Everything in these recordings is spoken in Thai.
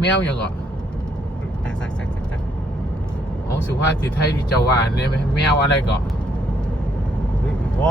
แมวยังก่อสักสักสักสักสักของสุภาพสิทธิ์ไทยที่เจ้าว่าเนี่ยไหมแมวอะไรก่อโอ้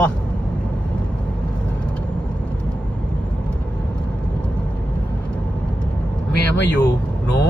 แม่ไม่อยู่ หนู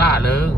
ล่าเริง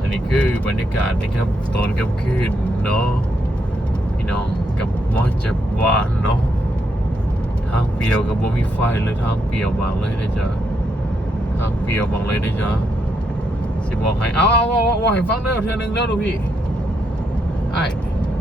อันนี้คือบรรยากาศนะครับ ตอนกลางคืนเนาะพี่น้องกับมอจับวานเนาะ ทางเปลี่ยวกับบ่มีไฟเลยทางเปลี่ยวมากเลยนะจ๊ะทางเปลี่ยวมากเลยนะจ๊ะสิบอกให้เอาเอาเอาเอาเอาให้ฟังเด้อเทื่อนึงเด้อลูกพี่ไอ้าย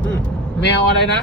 อืมแมวอะไรนะ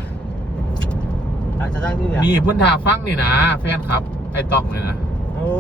สักสักสักนี่เนี่ยนี่เพิ่นถาฟังนี่นะแฟนครับ ไอ้ตอกเนี่ยนะโอ้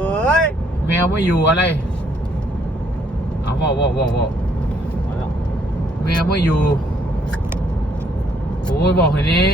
ยแมวไม่อยู่อะไรเอาว่าว่าว่าว่าเอาแล้วแมวไม่อยู่โอ้ยบอกให้นี่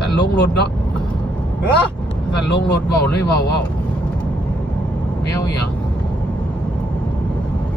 สั่นลงรถเนาะเฮ้ยสั่นลงรถเบาเลยเบาเบาแมวอย่าง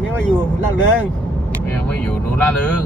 นี่มาอยู่ล่างเริงแมวไม่อยู่หนูล่าเริง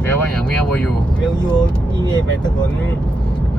แปลว่าอย่างแมวไม่อยู่เร็วอยู่อีเมย์ไปตะกน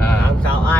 อ่าทางสาวไอ้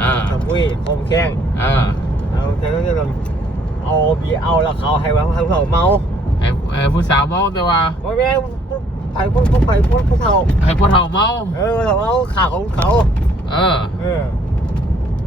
อ่าตะปุ้ยคมแข้งอ่าเอาแต่ต้องจะเอาบีเอาแล้วเขาให้ว่าทางเขาเมาไอ้ไอ้ผู้สาวเมาแต่ว่าโอ้ยแม่ ไปพวกพวกไปพวกพวกเขาไอ้ผู้เฒ่าเมา เออเขาเอาขาของเขาเออเออ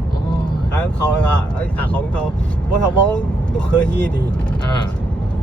โอ้ยขาของเขาก็ไอ้ขาของเขาพวกเขาเมาลูกเคยฮีดีเออ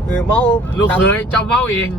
คือเมาลูกเคยเจ้าเมาเอง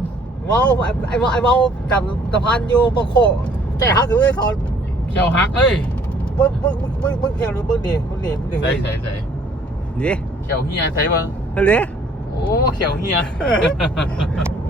เมาไอ้ไอ้เมาไอ้เมากับสะพานอยู่บางโคแก่หาถือไอ้เขาเขียวหักเลยเบิ้งเบิ้งเบิ้งเบิ้งเขียวหรือเบิ้งดีเบิ้งดีเบิ้งดีใส่ใส่ใส่นี่เขียวเฮียใส่เบิ้งนี่ โอ้เขียวเฮีย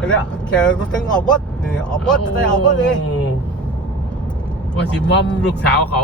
เนี่ยเขียวก็ถึงออกบดนี่ออกบดได้ออกบดเลยโอ้ว่าสิมอมลูกสาวเขา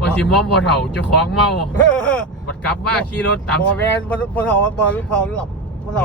ว่าสิมอมพ่อเฒ่าเจ้าของเมาบัดกลับมาขี่รถตามบอแมนบอพอเขาบอพอหลับพอเขา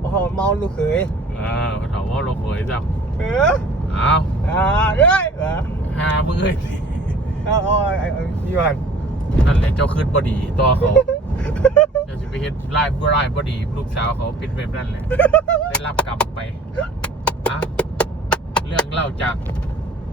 พอเขาเมาลูกเขยเออพ่อเฒ่าเมาลูกเขยจ้ะเอออ้าวอ่าเอ้ยอ่าหามึงเอ้ยเอาเอาไอ้ไอ้ยูหันนั่นแหละเจ้าคืนบอดีตัวเขา เจ้าสิไปเห็นไล่บ่ไล่บอดีลูกสาวเขาเป็นแบบนั้นแหละ ได้รับกรรมไปอะเรื่องเล่าจาก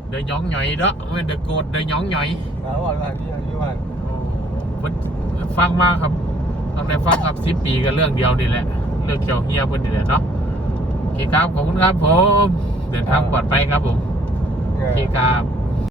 เดยย้องหน่อยเด้อไม่เดยโกดเดยย้องหน่อยเอาก่อนก่อนยูหันยูหันเพิ่นฟังมากครับตั้งแต่ฟังครับสิบปีกับเรื่องเดียวนี่แหละ เรื่องเกี่ยวเฮียเพิ่นนี่แหละเนาะโอเคครับขอบคุณครับผม เดินทางปลอดภัยครับผมโอเคครับ